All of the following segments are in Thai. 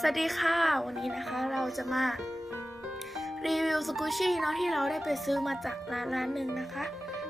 สวัสดีค่ะ วันนี้นะคะเราจะมารีวิวสกูชี่เนาะที่เราได้ไปซื้อมาจากร้านร้านหนึ่งนะคะ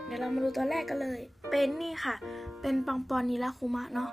เดี๋ยวเรามาดูตัวแรกกันเลย เป็นนี่ค่ะ เป็นปังปอนนิราคุมะเนาะ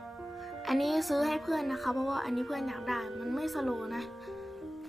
อันนี้ซื้อให้เพื่อนนะคะ เพราะว่าอันนี้เพื่อนอยากได้มันไม่สโลนะ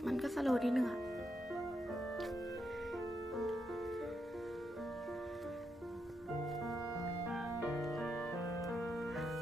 มันก็สโลนิดนึงอะ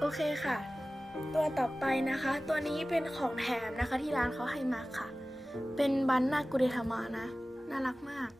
โอเคค่ะ ตัวต่อไปนะคะ ตัวนี้เป็นของแถมนะคะที่ร้านเขาให้มาค่ะ เป็นบันนากุเดทามะนะ น่ารักมาก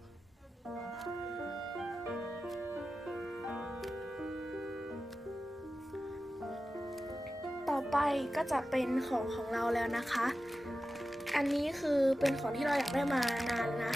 ต่อไปก็จะเป็นของของเราแล้วนะคะ อันนี้คือเป็นของที่เราอยากได้มานานแล้วนะ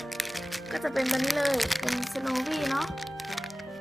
ก็จะเป็นตัวนี้เลย เป็นสโนวี่เนาะ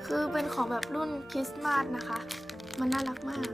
คือเป็นของแบบรุ่นคริสต์มาสนะคะ มันน่ารักมาก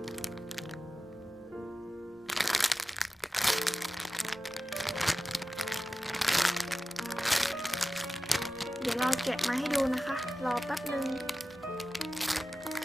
เดี๋ยวเราแกะมาให้ดูนะคะ รอแป๊บนึง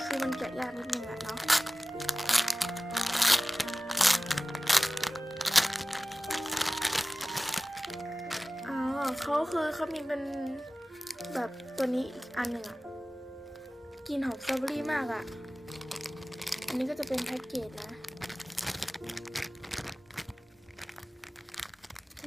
คือมันแกะยากนิดนึงอะเนาะอ๋อเขาคือเขามีเป็นแบบตัวนี้อีกอันหนึ่งอะกลินหอมสตรอเบอรี่มากอะอันนี้ก็จะเป็นแพ็กเกจนะ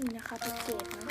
นี่นะคะแพ็กเกจเนาะ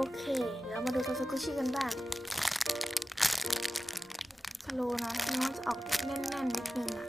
อเคเดี๋ยวเรามาดูตัวสกุชิกันบ้างสโลนะนี่มันจะออกแน่นๆนิดนึงอะ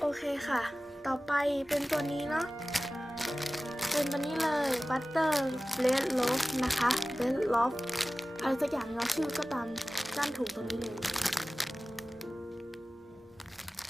โอเคค่ะ ต่อไปเป็นตัวนี้เนาะ เป็นตัวนี้เลย Butter Bread Loaf นะคะ Bread Loaf อะไรสักอย่างเนาะชื่อก็ตามด้านถุงตรงนี้เลย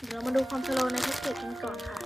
เดี๋ยวเรามาดูความสโลในแพ็กเกจกันก่อนค่ะ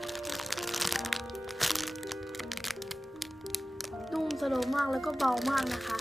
นุ่มสโลมากแล้วก็เบามากนะคะ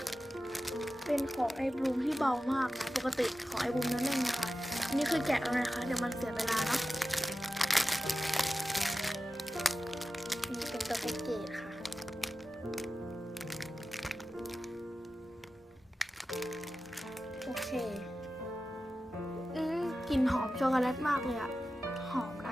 เป็นของไอบลูมที่เบามากนะ ปกติของไอบลูมนั้นแน่นะคะ อันนี้คือแกะแล้วนะคะ เดี๋ยวมันเสียเวลาเนาะนี่เป็นตัวแพ็กเกจค่ะโอเค อืมกลิ่นหอมช็อกโกแลตมากเลยอะหอมนะ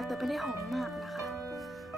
แต่ไม่ได้หอมมากนะคะ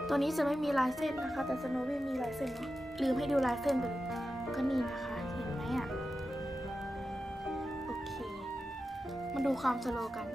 ตัวนี้จะไม่มีลายเส้นนะคะ แต่สโนวี่มีลายเส้นเนาะลืมให้ดูลายเส้นไปเลยก็นี่นะคะ เห็นไหมอะ โอเค มาดูความสโลกัน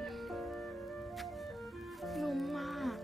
นุ่มมาก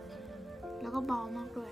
แล้วก็เบามากด้วย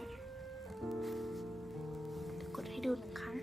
เดี๋ยกดให้ดูหนึ่งครั้ง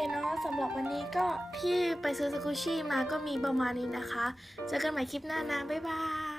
เคเนาะสำหรับวันนี้ก็ที่ไปซื้อสกูชี่มาก็มีประมาณนี้นะคะ เจอกันใหม่คลิปหน้านะ บ๊ายบาย